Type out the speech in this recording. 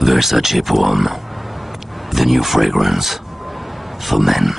Versace Poem. The new fragrance for men.